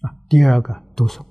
啊，第二个读诵，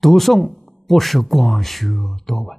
读诵不是光学多闻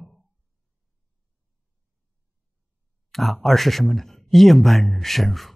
啊，而是什么呢？一门深入，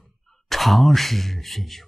长时熏修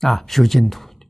啊，修净土的，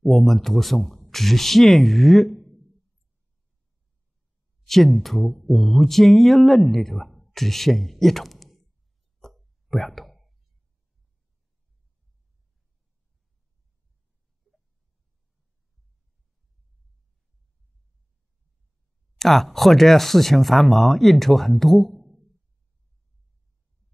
我们读诵只限于净土五经一论里头啊。只限于一种，不要动啊！或者事情繁忙，应酬很多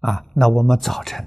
啊，那我们早晨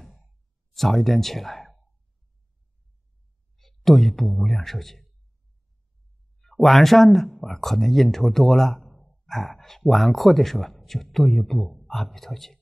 早一点起来，读一部《无量寿经》。晚上呢，我可能应酬多了，哎，晚课的时候就读一部。阿弥陀经，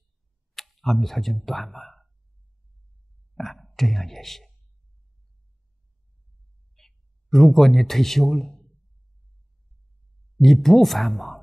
阿弥陀经短嘛，啊，这样也行。如果你退休了，你不繁忙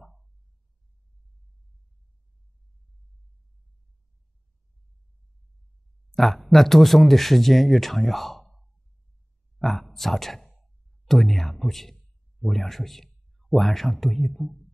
了，啊，那读诵的时间越长越好，啊，早晨读两部经，无量寿经，晚上读一部。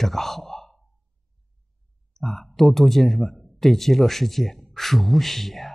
这个好啊，啊，多读经什么？对极乐世界熟悉啊，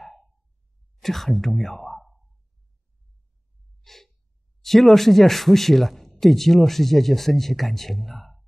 这很重要啊。极乐世界熟悉了，对极乐世界就生起感情了，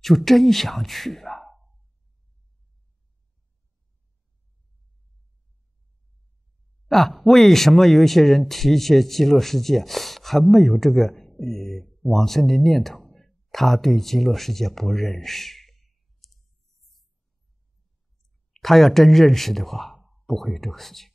就真想去啊。啊，为什么有一些人提起极乐世界还没有这个呃往生的念头？他对极乐世界不认识，他要真认识的话，不会有这个事情。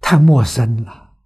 太陌生了，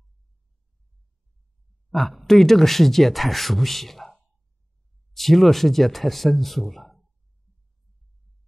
啊，对这个世界太熟悉了，极乐世界太生疏了，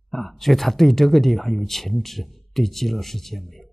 啊，所以他对这个地方有情执，对极乐世界没有。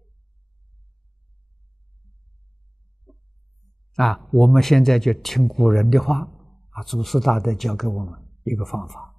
啊，我们现在就听古人的话，啊，祖师大德教给我们一个方法，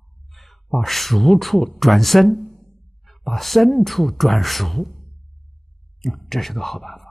把熟处转生，把生处转熟，嗯，这是个好办法。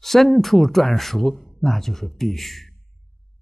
生处转熟，那就是必须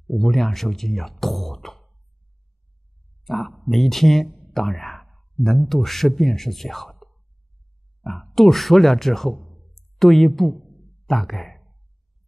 无量寿经要多读，啊，每天当然能读十遍是最好的，啊，读熟了之后，读一部大概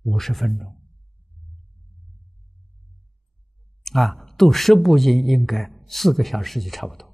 五十分钟。啊，读十部经应该四个小时就差不多。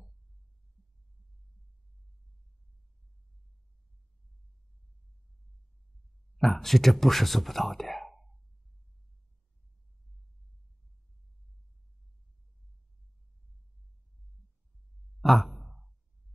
啊，所以这不是做不到的。啊，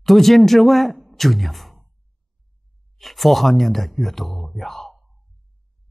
读经之外就念佛，佛号念的越多越好。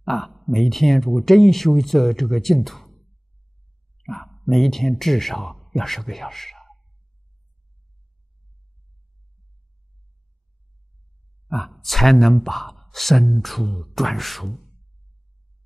啊，每天如果真修这这个净土。每一天至少要十个小时啊，啊，才能把生处转熟，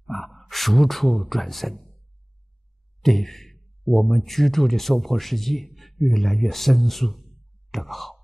啊，熟处转生，对于我们居住的娑婆世界越来越生疏，这个好，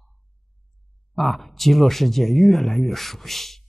啊，极乐世界越来越熟悉，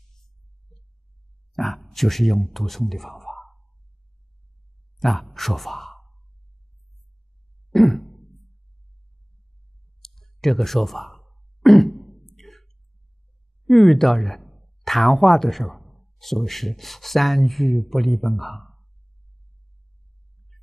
啊，就是用读诵的方法，啊，说法。这个说法，遇到人谈话的时候，说是三句不离本行，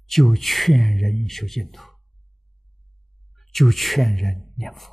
就劝人修净土，就劝人念佛。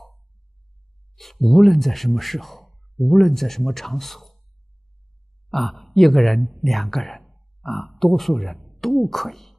无论在什么时候，无论在什么场所，啊，一个人、两个人，啊，多数人都可以，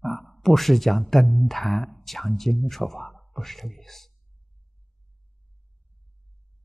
啊。不是讲登坛讲经说法，不是这个意思。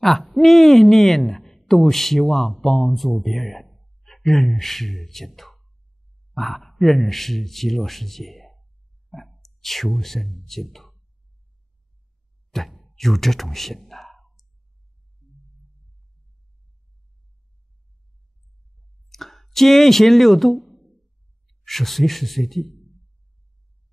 啊，念念呢都希望帮助别人认识净土，啊，认识极乐世界，啊，求生净土。对，有这种心呐。坚行六度是随时随地。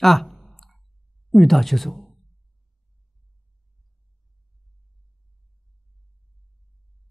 啊，遇到就走，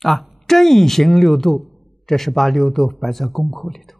啊，正行六度，这是把六度摆在功课里头，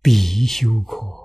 必修课。